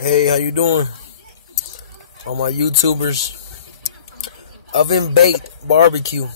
Hey, how you doing? All my YouTubers. Oven baked barbecue.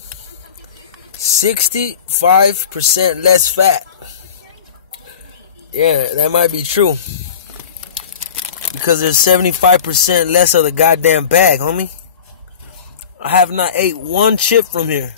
65% less fat. Yeah, that might be true. Because there's 75% less of the goddamn bag, homie. I have not ate one chip from here.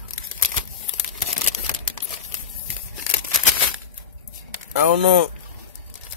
I don't know.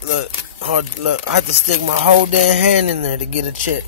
Look, look, I have to stick my whole damn hand in there to get a chip.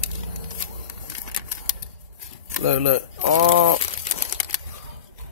Look, look. Oh,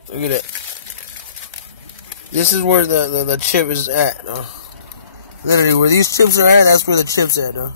look at that. This is where the, the, the chip is at, though. Literally, where these chips are at, that's where the chip's at, though.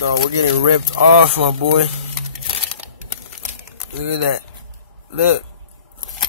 No, we're getting ripped off, my boy. Look at that. Look.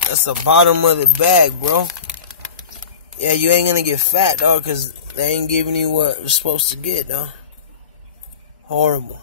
That's the bottom of the bag, bro. Yeah, you ain't gonna get fat, dog, because they ain't giving you what you're supposed to get, dog. Horrible.